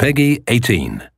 PEGI 18.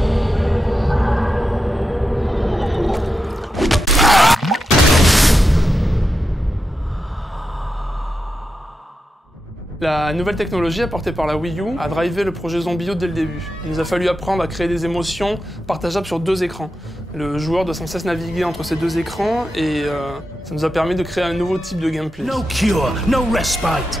La nouvelle technologie apportée par la Wii U a drivé le projet Zombio dès le début. Il nous a fallu apprendre à créer des émotions partageables sur deux écrans. Le joueur doit sans cesse naviguer entre ces deux écrans et euh, ça nous a permis de créer un nouveau type de gameplay. No cure, no respite.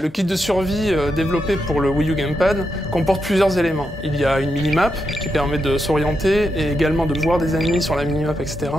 Le kit de survie euh, développé pour le Wii U Gamepad comporte plusieurs éléments. Il y a une minimap qui permet de s'orienter et également de voir des ennemis sur la minimap, etc.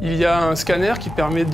Il y a un scanner qui permet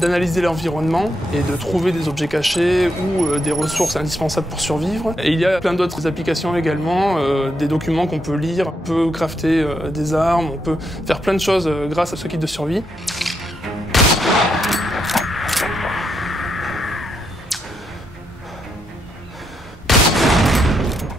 d'analyser l'environnement et de trouver des objets cachés ou euh, des ressources indispensables pour survivre. Et il y a plein d'autres applications également, euh, des documents qu'on peut lire, on peut crafter des armes, on peut faire plein de choses grâce à ce kit de survie.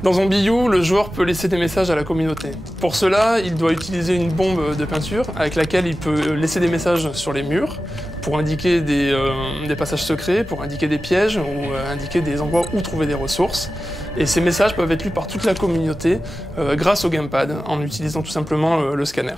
Dans Zombie U, le joueur peut laisser des messages à la communauté. Pour cela, il doit utiliser une bombe de peinture avec laquelle il peut laisser des messages sur les murs pour indiquer des, euh, passages secrets, pour indiquer des pièges ou euh, indiquer des endroits où trouver des ressources. Et ces messages peuvent être lus par toute la communauté euh, grâce au gamepad en utilisant tout simplement le scanner.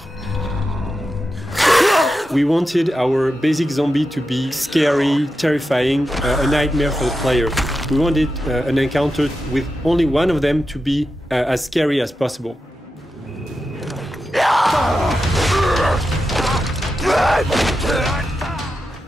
We wanted our basic zombie to be scary, terrifying, uh, a nightmare for the player. We wanted uh, an encounter with only one of them to be uh, as scary as possible.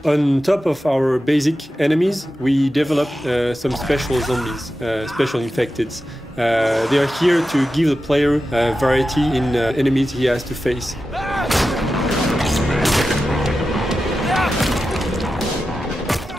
On top of our basic enemies, we developed uh, some special zombies, uh, special infecteds. Uh, they are here to give the player variety in uh, enemies he has to face.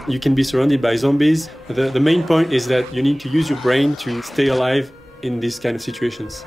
You can be surrounded by zombies. The, the main point is that you need to use your brain to stay alive in these kind of situations.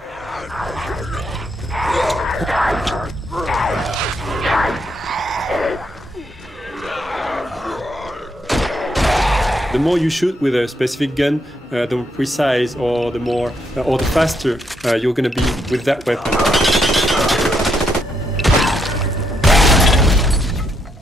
The more you shoot with a specific gun, uh, the more precise or the more uh, or the faster uh, you're going to be with that weapon.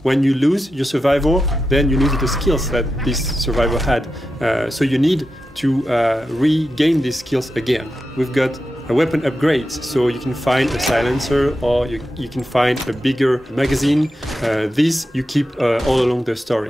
When you lose your survivor, then you lose the skills that this survivor had. Uh, so you need to uh, regain these skills again. We've got a weapon upgrades, so you can find a silencer or you, you can find a bigger magazine. Uh, these you keep uh, all along the story.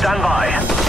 Stand by.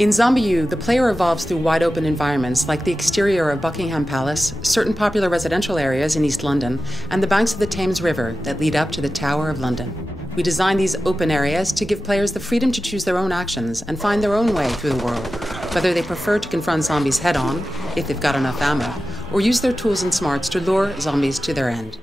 In ZombiU, the player evolves through wide open environments like the exterior of Buckingham Palace, certain popular residential areas in East London, and the banks of the Thames River that lead up to the Tower of London. We design these open areas to give players the freedom to choose their own actions and find their own way through the world, whether they prefer to confront zombies head on, if they've got enough ammo, or use their tools and smarts to lure zombies to their end.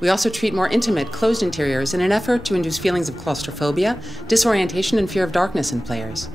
We also treat more intimate, closed interiors in an effort to induce feelings of claustrophobia, disorientation, and fear of darkness in players.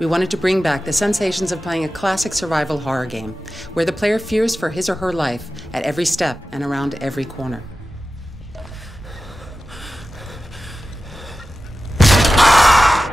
We wanted to bring back the sensations of playing a classic survival horror game, where the player fears for his or her life at every step and around every corner.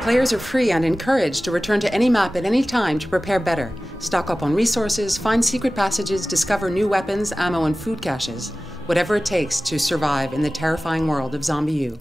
Players are free and encouraged to return to any map at any time to prepare better, stock up on resources, find secret passages, discover new weapons, ammo, and food caches, whatever it takes to survive in the terrifying world of ZombiU.